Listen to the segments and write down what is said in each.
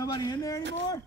nobody in there anymore?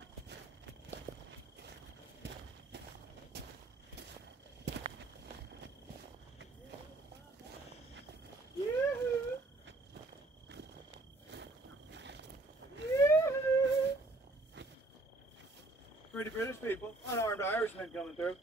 Pretty British people, unarmed Irishmen coming through.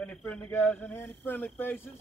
Any friendly guys in here? Any friendly faces?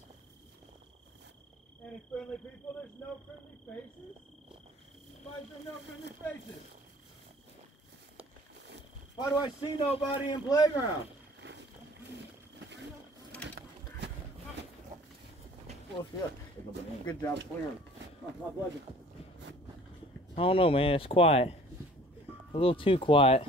Any friendly people? There's? Why is there no friendly faces? Why do I see nobody in playground? Well, yeah. Good job clearing. My, my pleasure. I don't know, man. It's quiet. A little too quiet.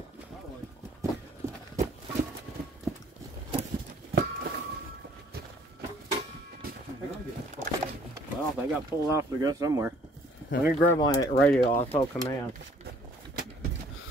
Well, they got pulled off to go somewhere. Let me grab my radio. I'll tell command.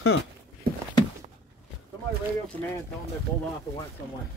Huh. Somebody radio command. Tell them they pulled off and went somewhere.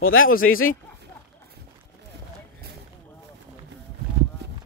Well, that was easy.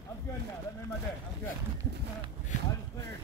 I'm good now. That made my day. I'm good. I just cleared.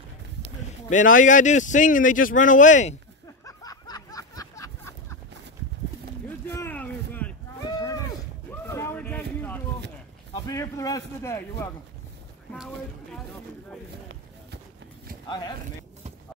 cleared the floor. Man, all you gotta do is sing and they just run away. Good job, everybody. I'll be here for the rest of the day. You're welcome. Usual. I haven't, man.